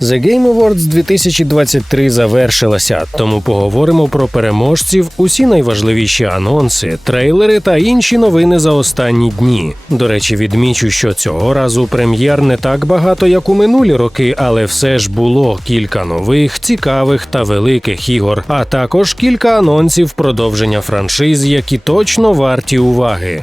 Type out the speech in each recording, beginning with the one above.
The Game Awards 2023 завершилася, тому поговоримо про переможців, усі найважливіші анонси, трейлери та інші новини за останні дні. До речі, відмічу, що цього разу прем'єр не так багато, як у минулі роки, але все ж було кілька нових, цікавих та великих ігор, а також кілька анонсів продовження франшиз, які точно варті уваги.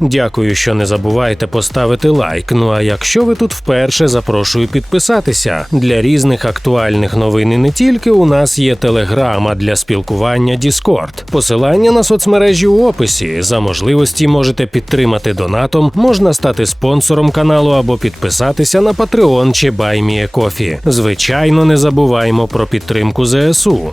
Дякую, що не забувайте поставити лайк. Ну а якщо ви тут вперше, запрошую підписатися для різних актуальних новин і не тільки у нас є Телеграм, а для спілкування Discord. Посилання на соцмережі у описі. За можливості можете підтримати донатом, можна стати спонсором каналу або підписатися на Patreon чи BuyMeACoffee. Звичайно, не забуваємо про підтримку ЗСУ.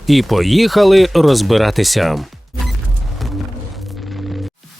І поїхали розбиратися.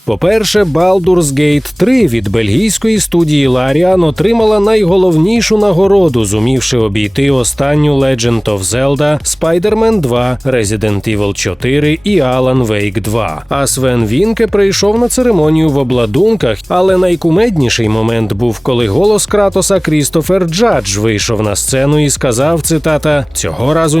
По-перше, Baldur's Gate 3 від бельгійської студії Larian отримала найголовнішу нагороду, зумівши обійти останню Legend of Zelda, Spider-Man 2, Resident Evil 4 і Alan Wake 2. А Свен Вінке прийшов на церемонію в обладунках, але найкумедніший момент був, коли голос Кратоса Крістофер Джадж вийшов на сцену і сказав: цитата: Цього разу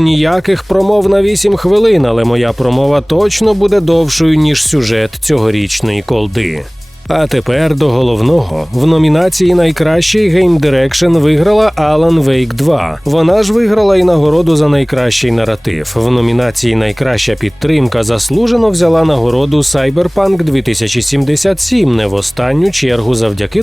ніяких промов на 8 хвилин, але моя промова точно буде довшою ніж сюжет цьогорічної колди. А тепер до головного в номінації Найкращий Game Direction виграла Alan Wake 2. Вона ж виграла і нагороду за найкращий наратив. В номінації Найкраща підтримка заслужено взяла нагороду Cyberpunk 2077 не в останню чергу завдяки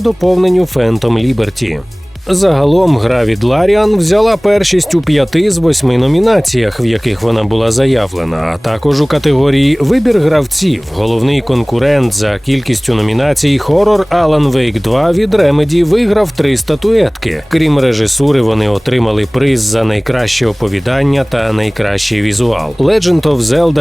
доповненню Phantom Liberty. Загалом гра від Ларіан взяла першість у п'яти з восьми номінаціях, в яких вона була заявлена, а також у категорії Вибір гравців. Головний конкурент за кількістю номінацій хорор Alan Wake 2 від Remedy виграв три статуетки. Крім режисури, вони отримали приз за найкраще оповідання та найкращий візуал. Legend of Zelda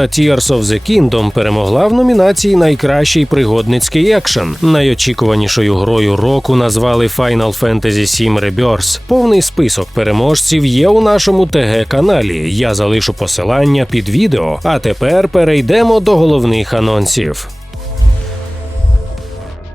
Tears of the Kingdom перемогла в номінації Найкращий пригодницький екшен. Найочікуванішою грою року назвали Final Fantasy VII Rebirth. Повний список переможців є у нашому ТГ каналі. Я залишу посилання під відео. А тепер перейдемо до головних анонсів.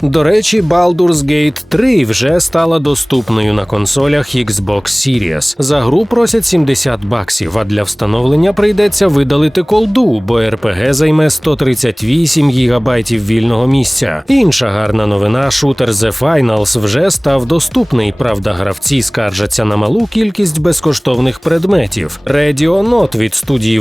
До речі, Baldur's Gate 3 вже стала доступною на консолях Xbox Series. За гру просять 70 баксів, а для встановлення прийдеться видалити колду, бо RPG займе 138 гігабайтів вільного місця. Інша гарна новина: шутер The Finals вже став доступний. Правда, гравці скаржаться на малу кількість безкоштовних предметів. Radio Not від студії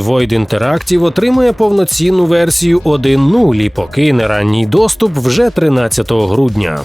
Void Interactive отримує повноцінну версію 1.0 і покине ранній доступ вже 13 грудня.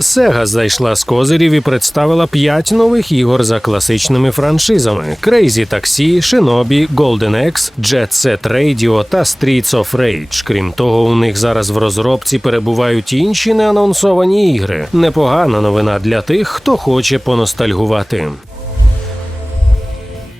Сега зайшла з козирів і представила п'ять нових ігор за класичними франшизами: Crazy Taxi, Shinobi, Golden Axe, Jet Set Radio та Streets of Rage. Крім того, у них зараз в розробці перебувають інші неанонсовані ігри. Непогана новина для тих, хто хоче поностальгувати.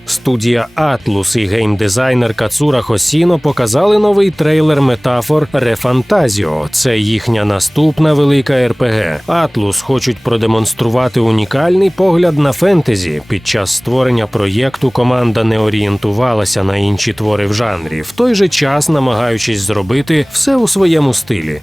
Студія Atlus і геймдизайнер Кацура Хосіно показали новий трейлер метафор Рефантазіо. Це їхня наступна велика РПГ. Atlus хочуть продемонструвати унікальний погляд на фентезі. Під час створення проєкту команда не орієнтувалася на інші твори в жанрі, в той же час намагаючись зробити все у своєму стилі.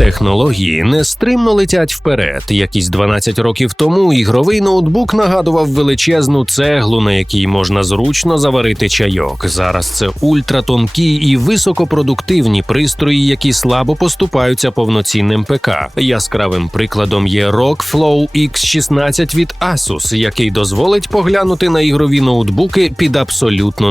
Технології нестримно летять вперед. Якісь 12 років тому ігровий ноутбук нагадував величезну цеглу, на якій можна зручно заварити чайок. Зараз це ультратонкі і високопродуктивні пристрої, які слабо поступаються повноцінним ПК. Яскравим прикладом є ROG Flow X16 від Asus, який дозволить поглянути на ігрові ноутбуки під абсолютно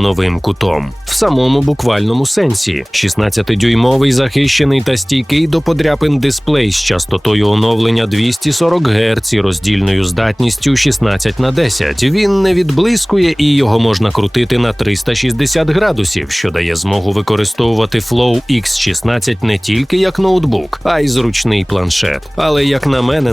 новим кутом. В самому буквальному сенсі 16-дюймовий захищений та стійкий до подряпин дисплей з частотою оновлення 240 Гц і роздільною здатністю 16 на 10. Він не відблискує і його можна крутити на 360 градусів, що дає змогу використовувати Flow X16 не тільки як ноутбук, а й зручний планшет. Але як на мене,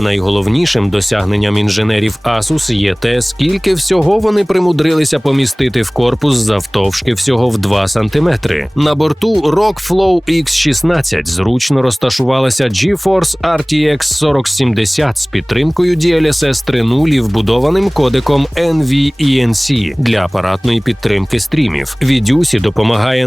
найголовнішим досягненням інженерів Asus є те, скільки всього вони примудрилися помістити в корпус завтовшки всього в 2 см. На борту ROG Flow X16 зручно розташувалася з'явився GeForce RTX 4070 з підтримкою DLSS 3.0 і вбудованим кодеком NVENC для апаратної підтримки стрімів. Відюсі допомагає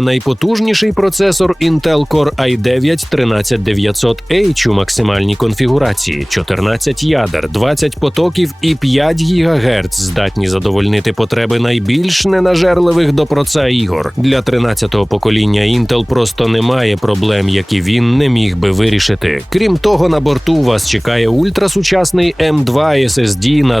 найпотужніший процесор Intel Core i9 13900H у максимальній конфігурації, 14 ядер, 20 потоків і 5 ГГц здатні задовольнити потреби найбільш ненажерливих до проца ігор. Для 13-го покоління Intel просто немає проблем, які він не міг би вирішити. Крім того, на борту вас чекає ультрасучасний M2 SSD на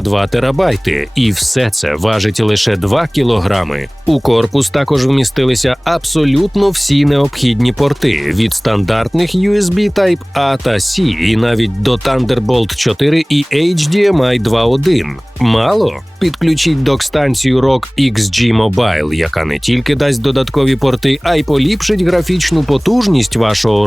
2 терабайти, і все це важить лише 2 кілограми. У корпус також вмістилися абсолютно всі необхідні порти від стандартних USB Type-A та C і навіть до Thunderbolt 4 і HDMI 2.1. Мало? Підключіть док-станцію ROG XG Mobile, яка не тільки дасть додаткові порти, а й поліпшить графічну потужність вашого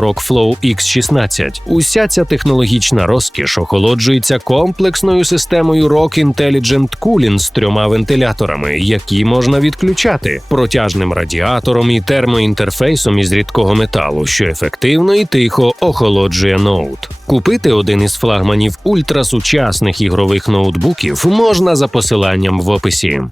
ROG Flow X16. Уся ця технологічна розкіш охолоджується комплексною системою ROG Intelligent Cooling з трьома вентиляторами, які можна відключати, протяжним радіатором і термоінтерфейсом із рідкого металу, що ефективно і тихо охолоджує ноут. Купити один із флагманів ультрасучасних ігрових ноутбуків можна за посиланням в описі.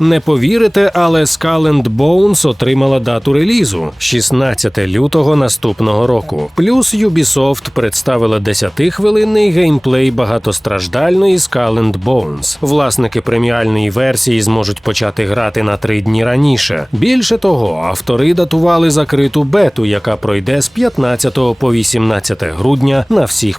Не повірите, але Skull and Bones отримала дату релізу 16 лютого наступного року. Плюс Ubisoft представила 10-хвилинний геймплей багатостраждальної Skull and Bones. Власники преміальної версії зможуть почати грати на три дні раніше. Більше того, автори датували закриту бету, яка пройде з 15 по 18 грудня на всіх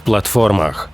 платформах.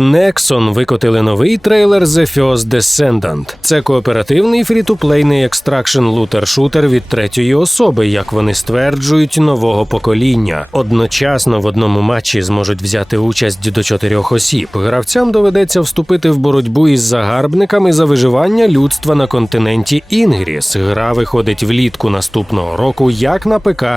Nexon викотили новий трейлер The First Descendant. Це кооперативний фрі-ту-плейний екстракшн лутер-шутер від третьої особи, як вони стверджують, нового покоління. Одночасно в одному матчі зможуть взяти участь до чотирьох осіб. Гравцям доведеться вступити в боротьбу із загарбниками за виживання людства на континенті Інгріс. Гра виходить влітку наступного року як на ПК,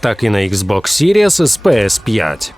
так і на Xbox Series з PS5.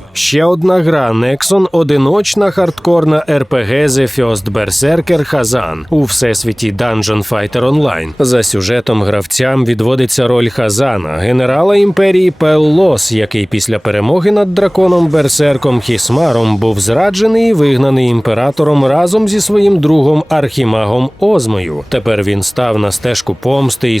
Ще одна гра Nexon – одиночна хардкорна RPG The First Berserker Хазан у всесвіті Dungeon Fighter Online. За сюжетом гравцям відводиться роль Хазана, генерала імперії Пеллос, який після перемоги над драконом Берсерком Хісмаром був зраджений і вигнаний імператором разом зі своїм другом Архімагом Озмою. Тепер він став на стежку помсти і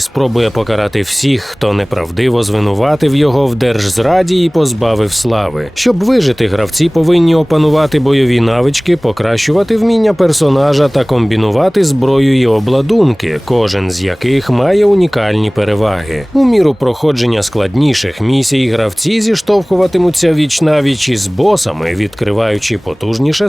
спробує покарати всіх, хто неправдиво звинуватив його в держзраді і позбавив слави. Щоб вижити, гравці повинні опанувати бойові навички, покращувати вміння персонажа та комбінувати зброю і обладунки, кожен з яких має унікальні переваги. У міру проходження складніших місій гравці зіштовхуватимуться віч навіч із босами, відкриваючи потужніше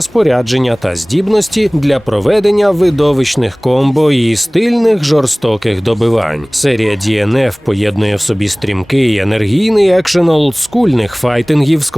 спорядження та здібності для проведення видовищних комбо і стильних жорстоких добивань. Серія DNF поєднує в собі стрімкий енергійний екшен олдскульних файтингів з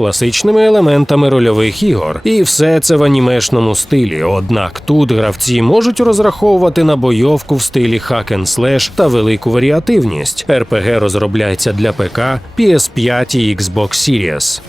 класичними елементами рольових ігор, і все це в анімешному стилі. Однак тут гравці можуть розраховувати на бойовку в стилі hack and slash та велику варіативність. RPG розробляється для ПК, PS5 і Xbox Series.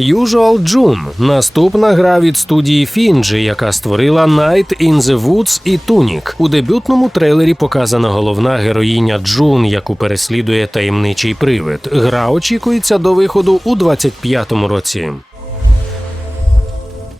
Usual June – наступна гра від студії Фінджі, яка створила Night in the Woods і Tunic. У дебютному трейлері показана головна героїня Джун, яку переслідує таємничий привид. Гра очікується до виходу у 25-му році.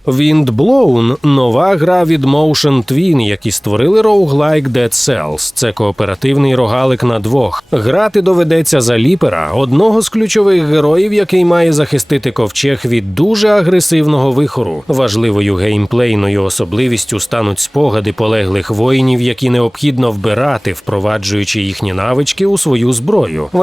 Windblown – нова гра від Motion Twin, які створили роуглайк Dead Cells. Це кооперативний рогалик на двох. Грати доведеться за ліпера, одного з ключових героїв, який має захистити ковчег від дуже агресивного вихору. Важливою геймплейною особливістю стануть спогади полеглих воїнів, які необхідно вбирати, впроваджуючи їхні навички у свою зброю. В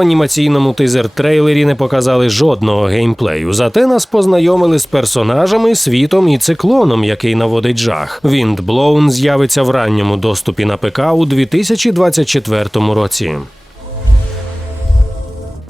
анімаційному тизер-трейлері не показали жодного геймплею, зате нас познайомили з персонажами, світом і циклоном, який наводить жах. Віндблоун з'явиться в ранньому доступі на ПК у 2024 році.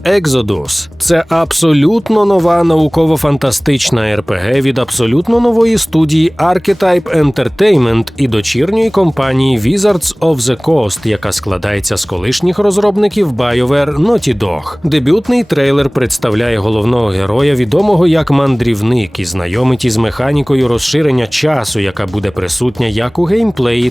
Exodus – це абсолютно нова науково-фантастична РПГ від абсолютно нової студії Archetype Entertainment і дочірньої компанії Wizards of the Coast, яка складається з колишніх розробників BioWare Naughty Dog. Дебютний трейлер представляє головного героя, відомого як мандрівник, і знайомить із механікою розширення часу, яка буде присутня як у геймплеї,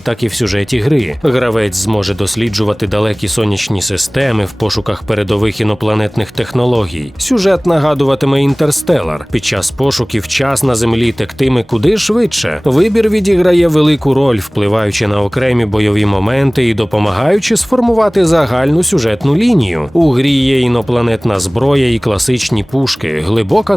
так і в сюжеті гри. Гравець зможе досліджувати далекі сонячні системи в пошуках передових інопланетних технологій. Сюжет нагадуватиме інтерстелар. Під час пошуків час на землі тектиме куди швидше. Вибір відіграє велику роль, впливаючи на окремі бойові моменти і допомагаючи сформувати загальну сюжетну лінію. У грі є інопланетна зброя і класичні пушки, глибока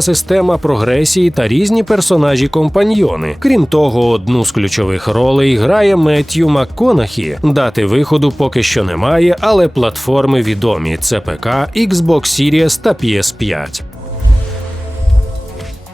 система прогресії та різні персонажі-компаньйони. Крім того, одну з ключових ролей грає Меттью МакКонахі. Дати виходу поки що немає, але платформи відомі: це ПК, Xbox Series та PS5.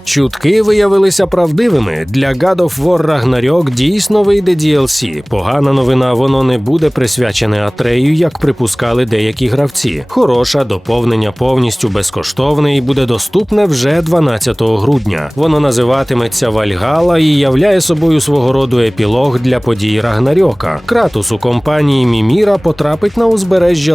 Чутки виявилися правдивими. Для God of War Ragnarok дійсно вийде DLC. Погана новина, воно не буде присвячене Атрею, як припускали деякі гравці. Хороша доповнення повністю безкоштовне і буде доступне вже 12 грудня. Воно називатиметься Вальгала і являє собою свого роду епілог для подій Рагнарьока. Кратус у компанії Міміра потрапить на узбережжя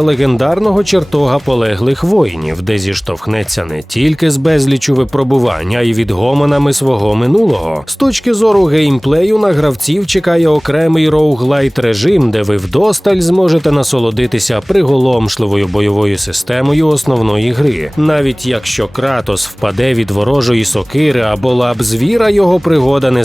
легендарного чертога полеглих воїнів, де зіштовхнеться не тільки з безлічу випробувань, а й відгомонами свого минулого. З точки зору геймплею на гравців чекає окремий роуглайт режим, де ви вдосталь зможете насолодитися приголомшливою бойовою системою основної гри. Навіть якщо Кратос впаде від ворожої сокири або лап звіра, його пригода не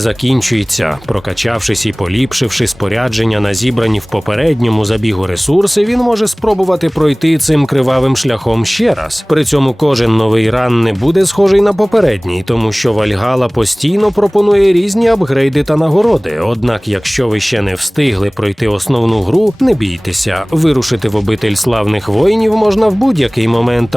закінчується. Прокачавшись і поліпшивши спорядження на зібрані в попередньому забігу ресурси, він може спробувати пройти цим кривавим шляхом ще раз. При цьому кожен новий ран не буде схожий на попередній, тому що Вальгала постійно пропонує різні апгрейди та нагороди. Однак, якщо ви ще не встигли пройти основну гру, не бійтеся. Вирушити в обитель славних воїнів можна в будь-який момент,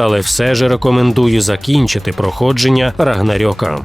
але все ж рекомендую закінчити проходження Рагнарьока.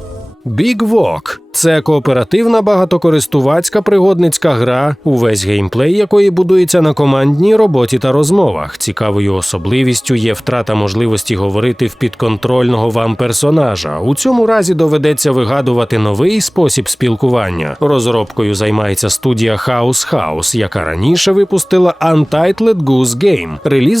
Walk – це кооперативна багатокористувацька пригодницька гра, увесь геймплей якої будується на командній роботі та розмовах. Цікавою особливістю є втрата можливості говорити в підконтрольного вам персонажа. У цьому разі доведеться вигадувати новий спосіб спілкування. Розробкою займається студія House House, яка раніше випустила Untitled Goose Game. Реліз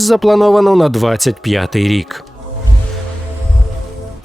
заплановано на 25-й рік.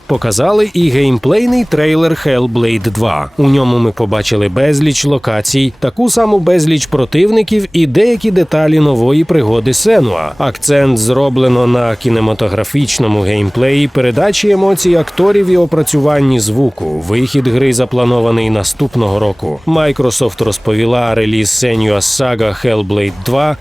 Показали і геймплейний трейлер Hellblade 2. У ньому ми побачили безліч локацій, таку саму безліч противників і деякі деталі нової пригоди Сенуа. Акцент зроблено на кінематографічному геймплеї, передачі емоцій акторів і опрацюванні звуку. Вихід гри запланований наступного року. Microsoft розповіла, реліз Senua's Saga Hellblade 2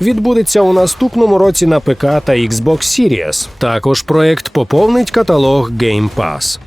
відбудеться у наступному році на ПК та Xbox Series. Також проект поповнить каталог Game Pass час.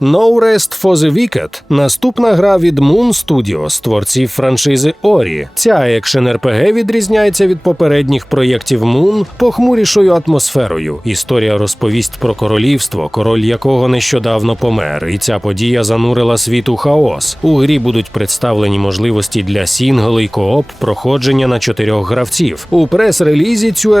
No Rest for the Wicked – наступна гра від Moon Studios, творців франшизи Орі. Ця екшен РПГ відрізняється від попередніх проєктів Moon похмурішою атмосферою. Історія розповість про королівство, король якого нещодавно помер, і ця подія занурила світ у хаос. У грі будуть представлені можливості для сінгл і кооп проходження на чотирьох гравців. У прес-релізі цю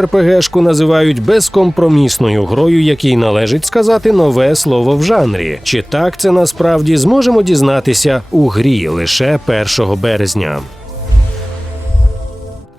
РПГшку називають безкомпромісною грою, якій належить сказати нове слово в жанрі. Так це насправді зможемо дізнатися у грі лише 1 березня.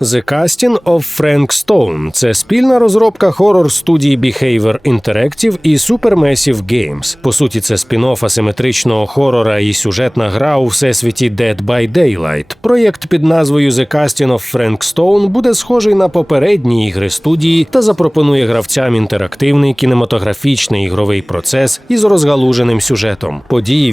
The Casting of Frank Stone – це спільна розробка хорор студії Behavior Interactive і Supermassive Games. По суті, це спін-офф асиметричного хорора і сюжетна гра у всесвіті Dead by Daylight. Проєкт під назвою The Casting of Frank Stone буде схожий на попередні ігри студії та запропонує гравцям інтерактивний кінематографічний ігровий процес із розгалуженим сюжетом. Події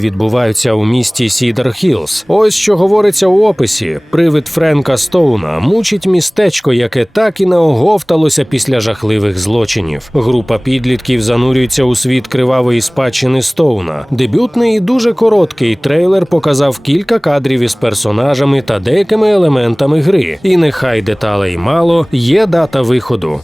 відбуваються у місті Сідер Хілз. Ось що говориться у описі: привид Френка Стоуна мучить містечко, яке так і не оговталося після жахливих злочинів. Група підлітків занурюється у світ кривавої спадщини Стоуна. Дебютний і дуже короткий трейлер показав кілька кадрів із персонажами та деякими елементами гри. І нехай деталей мало, є дата виходу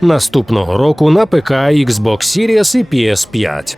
наступного року на ПК, Xbox Series і PS5.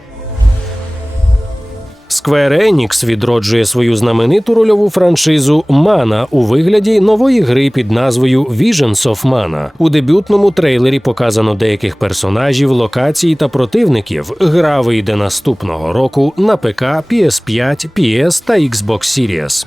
Square Enix відроджує свою знамениту рольову франшизу Мана у вигляді нової гри під назвою Visions of Mana. У дебютному трейлері показано деяких персонажів, локацій та противників. Гра вийде наступного року на ПК, PS5, PS та Xbox Series.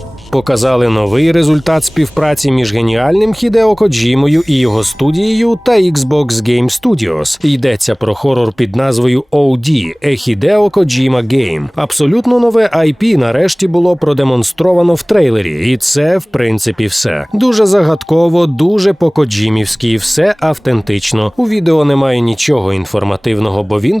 Показали новий результат співпраці між геніальним Хідео Коджімою і його студією та Xbox Game Studios. Йдеться про хорор під назвою OD – Hideo Kojima Game. Абсолютно нове IP нарешті було продемонстровано в трейлері, і це в принципі все. Дуже загадково, дуже по-коджімівськи, все автентично. У відео немає нічого інформативного, бо він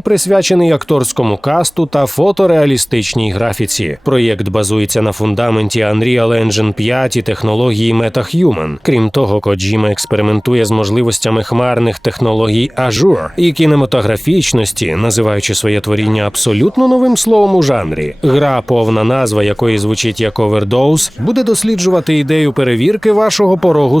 присвячений акторському касту та фотореалістичній графіці. Проєкт базується на фундаменті Unreal Engine 5 і технології MetaHuman. Крім того, Коджіма експериментує з можливостями хмарних технологій Azure і кінематографічності, називаючи своє творіння абсолютно новим словом у жанрі. Гра, повна назва якої звучить як Overdose, буде досліджувати ідею перевірки вашого порогу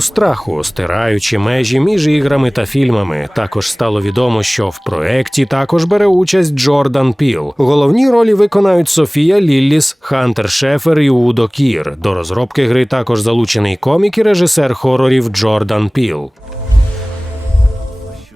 страху, стираючи межі між іграми та фільмами. Також стало відомо, що в проекті також бере участь Джордан Піл. Головні ролі виконають Софія Лілліс, Хантер Шефер і Удо Кір. До розробки гри також залучений комік і режисер хорорів Джордан Піл.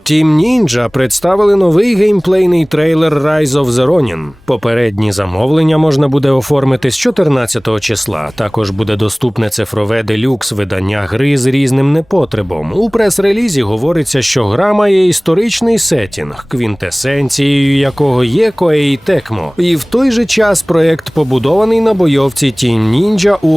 Team Ninja представили новий геймплейний трейлер Rise of the Ronin. Попередні замовлення можна буде оформити з 14 числа. Також буде доступне цифрове делюкс видання гри з різним непотребом. У прес-релізі говориться, що гра має історичний сетінг, квінтесенцією якого є Koei Tecmo. І в той же час проект побудований на бойовці Team Ninja, у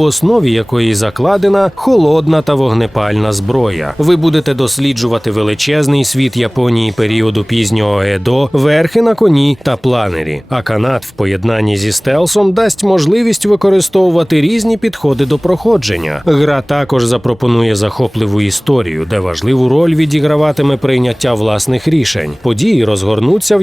основі якої закладена холодна та вогнепальна зброя. Ви будете досліджувати величезний світ Японії періоду пізнього Едо, верхи на коні та планері. А канат в поєднанні зі стелсом дасть можливість використовувати різні підходи до проходження. Гра також запропонує захопливу історію, де важливу роль відіграватиме прийняття власних рішень. Події розгорнуться в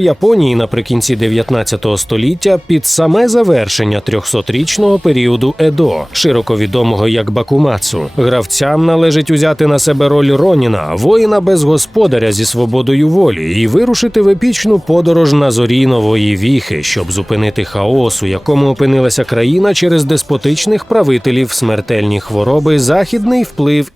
Японії наприкінці 19 століття під саме завершення 300-річного періоду Едо, широко відомого як Бакумацу. Гравцям належить узяти на себе роль Роніна, воїна без господаря зі свободою волі, і вирушити в епічну подорож на зорі нової віхи, щоб зупинити хаос, у якому опинилася країна через деспотичних правителів, смертельні хвороби, західний вплив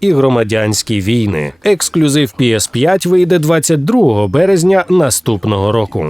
і громадянські війни. Ексклюзив PS5 вийде 22 березня наступного року.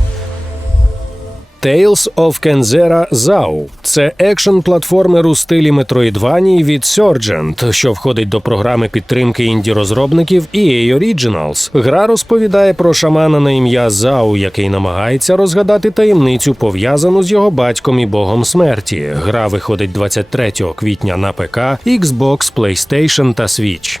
Tales of Kenzera Zao – це екшн платформер у стилі Metroidvania від Surgent, що входить до програми підтримки інді-розробників EA Originals. Гра розповідає про шамана на ім'я Зау, який намагається розгадати таємницю, пов'язану з його батьком і богом смерті. Гра виходить 23 квітня на ПК, Xbox, PlayStation та Switch.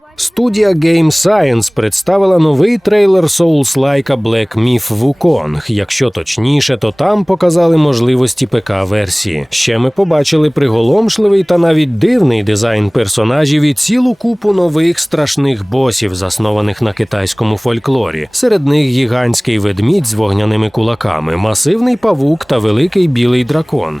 Студія Game Science представила новий трейлер Souls-like Black Myth Wukong. Якщо точніше, то там показали можливості ПК-версії. Ще ми побачили приголомшливий та навіть дивний дизайн персонажів і цілу купу нових страшних босів, заснованих на китайському фольклорі. Серед них гігантський ведмідь з вогняними кулаками, масивний павук та великий білий дракон.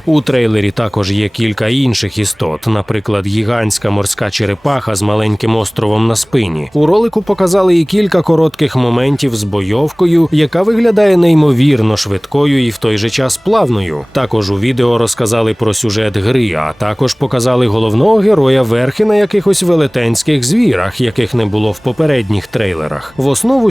У трейлері також є кілька інших істот, наприклад, гігантська морська черепаха з маленьким островом на спині. У ролику показали і кілька коротких моментів з бойовкою, яка виглядає неймовірно швидкою і в той же час плавною. Також у відео розказали про сюжет гри, а також показали головного героя верхи на якихось велетенських звірах, яких не було в попередніх трейлерах. В основу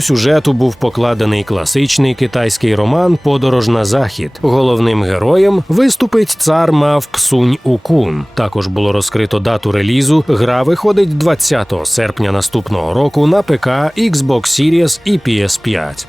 сюжету був покладений класичний китайський роман Подорож на захід. Головним героєм виступить цар мав Ксунь Укун. Також було розкрито дату релізу. Гра виходить 20 серпня наступного року на ПК, Xbox Series і PS5.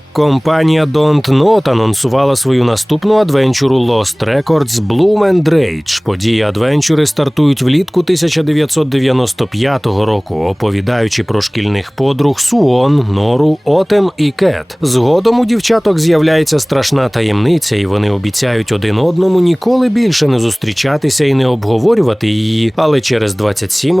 Компанія Don't Not анонсувала свою наступну адвенчуру Lost Records Bloom and Rage. Події адвенчури стартують влітку 1995 року, оповідаючи про шкільних подруг Суон, Нору, Отем і Кет. Згодом у дівчаток з'являється страшна таємниця, і вони обіцяють один одному ніколи більше не зустрічатися і не обговорювати її. Але через 27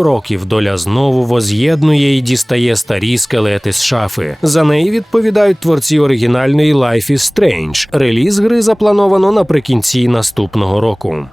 років доля знову воз'єднує і дістає старі скелети з шафи. За неї відповідають творці оригінальної Life is Strange. Реліз гри заплановано наприкінці наступного року.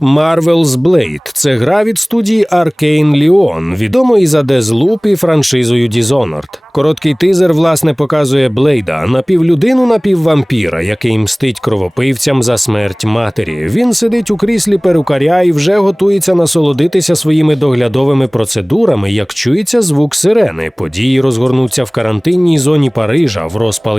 Marvel's Blade – це гра від студії Arcane Leon, відомої за Deathloop і франшизою Dishonored. Короткий тизер власне показує Блейда напівлюдину, напіввампіра, який мстить кровопивцям за смерть матері. Він сидить у кріслі перукаря і вже готується насолодитися своїми доглядовими процедурами, як чується звук сирени. Події розгорнуться в карантинній зоні Парижа в розпал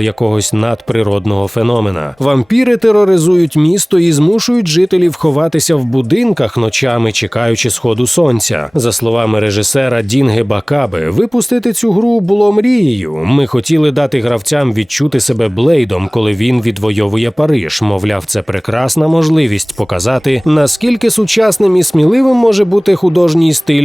якогось надприродного феномена. Вампіри тероризують місто і змушують жителів ховатися в будинках ночами, чекаючи сходу сонця. За словами режисера Дінге Бакаби, випустити цю гру було мрією. Ми хотіли дати гравцям відчути себе Блейдом, коли він відвоює Париж. Мовляв, це прекрасна можливість показати, наскільки сучасним і сміливим може бути художній стиль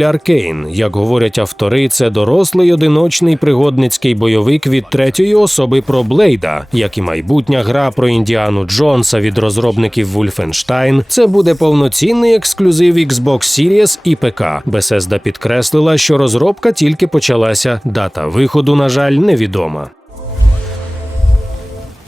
Аркейн. Як говорять автори, це дорослий одиночний пригодницький бойовик від третьої особи про Блейда, як і майбутня гра про Індіану Джонса від розробників Wolfenstein, Це буде повноцінний ексклюзив Xbox Series і ПК. Bethesda підкреслила, що розробка тільки почалася. Дата виходу, на жаль, невідома.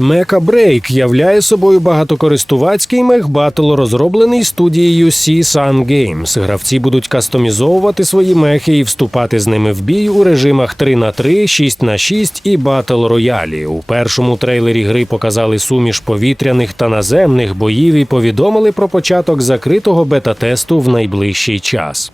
Mecha Break являє собою багатокористувацький мех-батл, розроблений студією C-Sun Games. Гравці будуть кастомізовувати свої мехи і вступати з ними в бій у режимах 3 на 3 6 на 6 і Battle Royale. У першому трейлері гри показали суміш повітряних та наземних боїв і повідомили про початок закритого бета-тесту в найближчий час.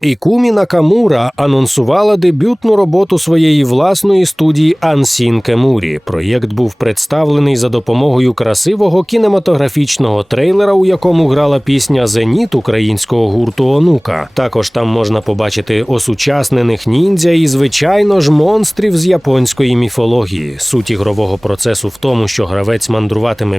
Ікумі Накамура анонсувала дебютну роботу своєї власної студії Unseen Кемурі. Проєкт був представлений за допомогою красивого кінематографічного трейлера, у якому грала пісня Зеніт українського гурту Онука. Також там можна побачити осучаснених ніндзя і, звичайно ж, монстрів з японської міфології. Суть ігрового процесу в тому, що гравець мандруватиме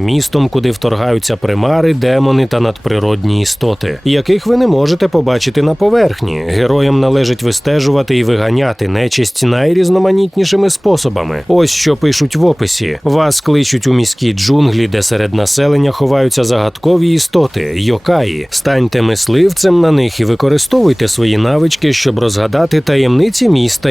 містом, куди вторгаються примари, демони та надприродні істоти, яких ви не можете побачити на поверхні. Героям належить вистежувати і виганяти нечисть найрізноманітнішими способами. Ось що пишуть в описі: вас кличуть у міські джунглі, де серед населення ховаються загадкові істоти, йокаї. Станьте мисливцем на них і використовуйте свої навички, щоб розгадати таємниці міста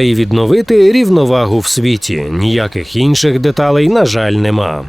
і відновити рівновагу в світі. Ніяких інших деталей, на жаль, нема.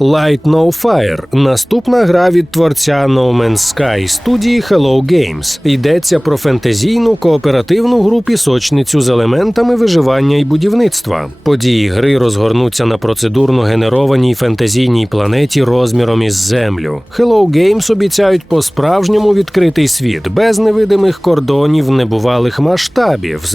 Light No Fire – наступна гра від творця No Man's Sky студії Hello Games. Йдеться про фентезійну кооперативну гру пісочницю з елементами виживання і будівництва. Події гри розгорнуться на процедурно генерованій фентезійній планеті розміром із землю. Hello Games обіцяють по-справжньому відкритий світ без невидимих кордонів, небувалих масштабів, з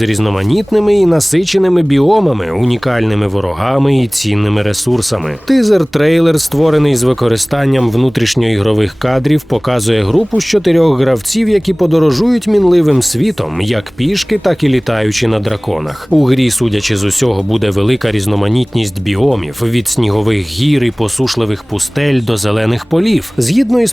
різноманітними і насиченими біомами, унікальними ворогами і цінними ресурсами. Тизер трейлер трейлер, створений з використанням внутрішньоігрових кадрів, показує групу з чотирьох гравців, які подорожують мінливим світом, як пішки, так і літаючи на драконах. У грі, судячи з усього, буде велика різноманітність біомів від снігових гір і посушливих пустель до зелених полів. Згідно із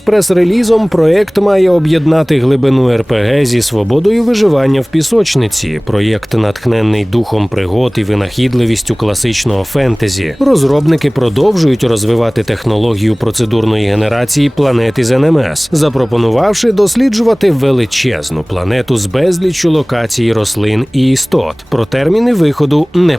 прес-релізом, проект має об'єднати глибину РПГ зі свободою виживання в пісочниці. Проєкт натхненний духом пригод і винахідливістю класичного фентезі. Розробники продовжують розвивати розвивати технологію процедурної генерації планети з НМС, запропонувавши досліджувати величезну планету з безліччю локацій рослин і істот. Про терміни виходу не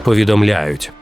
повідомляють.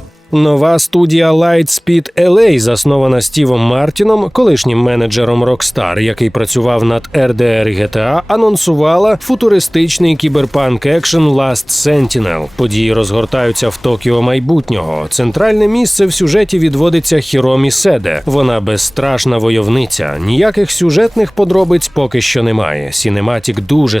Нова студія Lightspeed LA, заснована Стівом Мартіном, колишнім менеджером Rockstar, який працював над RDR GTA, анонсувала футуристичний кіберпанк екшен Last Sentinel. Події розгортаються в Токіо майбутнього. Центральне місце в сюжеті відводиться Хіромі Седе. Вона безстрашна войовниця. Ніяких сюжетних подробиць поки що немає. Сінематік дуже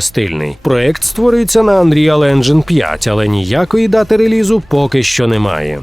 стильний. Проект створюється на Unreal Engine 5, але ніякої дати релізу поки що немає.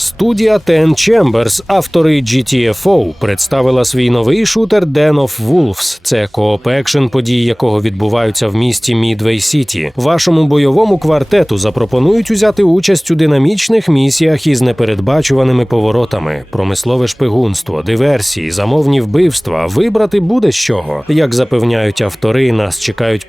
Студія Ten Chambers, автори GTFO, представила свій новий шутер Den of Wolves. Це кооп-екшн, події якого відбуваються в місті Мідвей Сіті. Вашому бойовому квартету запропонують узяти участь у динамічних місіях із непередбачуваними поворотами, промислове шпигунство, диверсії, замовні вбивства. Вибрати буде з чого. Як запевняють автори, нас чекають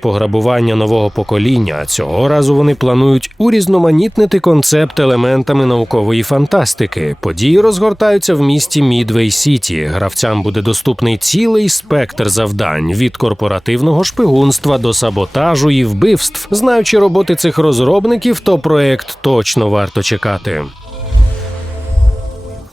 пограбування нового покоління. Цього разу вони планують урізноманітнити концепт елементами наукової фантастики фантастики. Події розгортаються в місті Мідвей Сіті. Гравцям буде доступний цілий спектр завдань від корпоративного шпигунства до саботажу і вбивств. Знаючи роботи цих розробників, то проект точно варто чекати.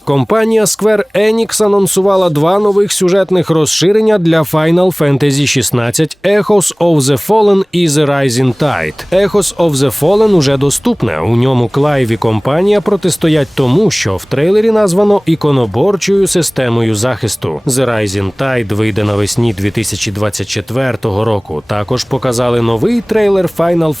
Компанія Square Enix анонсувала два нових сюжетних розширення для Final Fantasy XVI Echoes of the Fallen і The Rising Tide. Echoes of the Fallen уже доступне. У ньому Клайв і компанія протистоять тому, що в трейлері названо іконоборчою системою захисту. The Rising Tide вийде навесні 2024 року. Також показали новий трейлер Final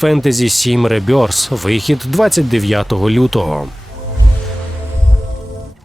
Fantasy VII Rebirth, вихід 29 лютого.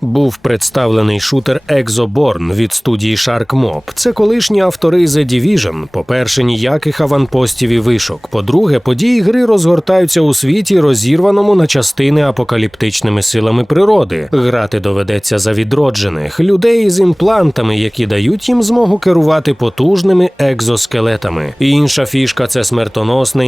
Був представлений шутер Exoborn від студії SharkMob. Це колишні автори The Division. По-перше, ніяких аванпостів і вишок. По-друге, події гри розгортаються у світі, розірваному на частини апокаліптичними силами природи. Грати доведеться за відроджених людей з імплантами, які дають їм змогу керувати потужними екзоскелетами. Інша фішка це смертоносне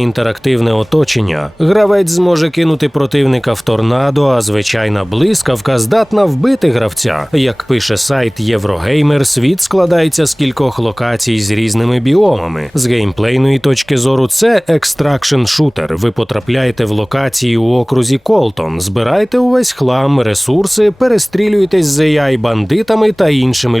інтерактивне оточення. Гравець зможе кинути противника в торнадо, а звичайна блискавка здатна вбити гравця. Як пише сайт Єврогеймер, світ складається з кількох локацій з різними біомами. З геймплейної точки зору, це екстракшн шутер. Ви потрапляєте в локації у окрузі Колтон, збираєте увесь хлам, ресурси, перестрілюєтесь з ai бандитами та іншими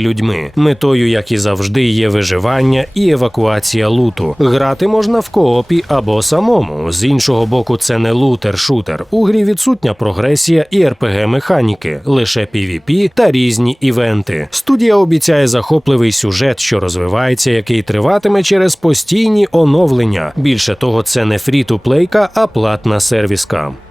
людьми. Метою, як і завжди, є виживання і евакуація луту. Грати можна в коопі або самому. З іншого боку, це не лутер-шутер. У грі відсутня прогресія і rpg механіки, лише PvP та різні івенти. Студія обіцяє захопливий сюжет, що розвивається, який триватиме через постійні оновлення. Більше того, це не фрі-ту-плейка, а платна сервіска.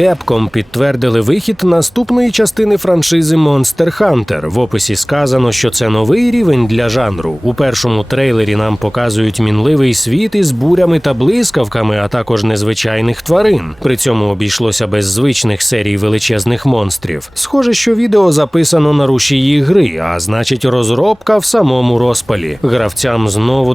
Capcom підтвердили вихід наступної частини франшизи Monster Hunter. В описі сказано, що це новий рівень для жанру. У першому трейлері нам показують мінливий світ із бурями та блискавками, а також незвичайних тварин. При цьому обійшлося без звичних серій величезних монстрів. Схоже, що відео записано на рушії гри, а значить, розробка в самому розпалі. Гравцям знову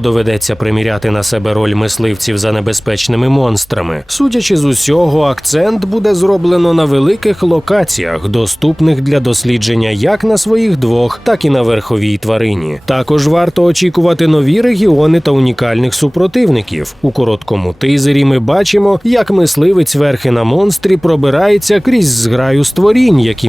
доведеться приміряти на себе роль мисливців за небезпечними монстрами. Судячи з усього, акцент буде зроблено на великих локаціях, доступних для дослідження як на своїх двох, так і на верховій тварині. Також варто очікувати нові регіони та унікальних супротивників. У короткому тизері ми бачимо, як мисливець верхи на монстрі пробирається крізь зграю створінь, які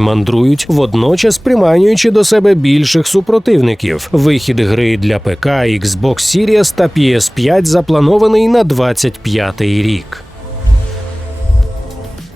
мандрують, водночас приманюючи до себе більших супротивників. Вихід гри для ПК, Xbox Series та PS5 запланований на 25-й рік.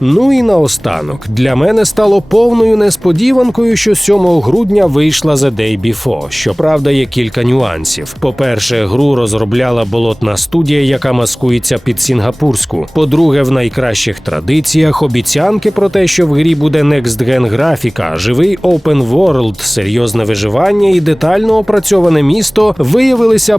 Ну і наостанок для мене стало повною несподіванкою, що 7 грудня вийшла The Day Before. Щоправда, є кілька нюансів. По-перше, гру розробляла болотна студія, яка маскується під сінгапурську. По-друге, в найкращих традиціях обіцянки про те, що в грі буде Gen графіка, живий open world, серйозне виживання і детально опрацьоване місто виявилися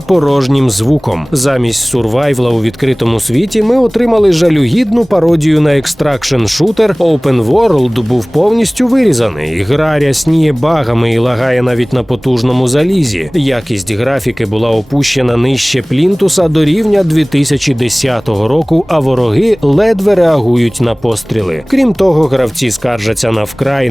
порожнім звуком. Замість сурвайвла у відкритому світі ми отримали жалюгідну пародію на екстракшн шутер Open World був повністю вирізаний. Гра рясніє багами і лагає навіть на потужному залізі. Якість графіки була опущена нижче плінтуса до рівня 2010 року, а вороги ледве реагують на постріли. Крім того, гравці скаржаться на вкрай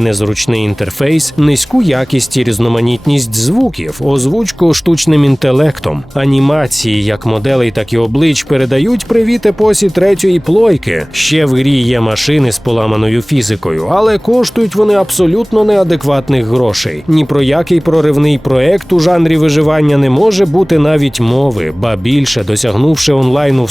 незручний інтерфейс, низьку якість і різноманітність звуків, озвучку штучним інтелектом, анімації, як моделей, так і облич передають привіт епосі третьої плойки. Ще в грі є машини з поламаною фізикою, але коштують вони абсолютно неадекватних грошей. Ні про який проривний проект у жанрі виживання не може бути навіть мови, ба більше досягнувши онлайну в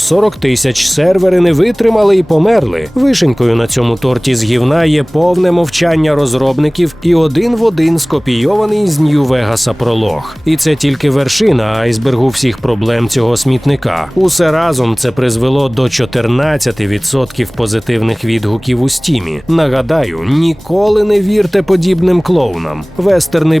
40 тисяч, сервери не витримали і померли. Вишенькою на цьому торті з гівна є повне мовчання розробників і один в один скопійований з Нью-Вегаса пролог. І це тільки вершина айсбергу всіх проблем цього смітника. Усе разом це призвело до 14% позитивних відгуків у стімі. Нагадаю, ніколи не вірте подібним клоунам. Вестерни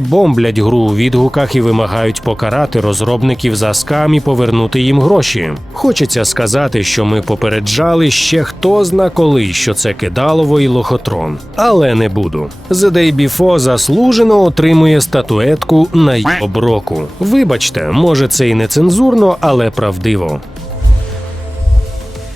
бомблять гру у відгуках і вимагають покарати розробників за скам і повернути їм гроші. Хочеться сказати, що ми попереджали ще хто зна коли, що це кидалово і лохотрон, але не буду. The Day Before заслужено отримує статуетку на оброку. Вибачте, може це і не цензурно, але правдиво.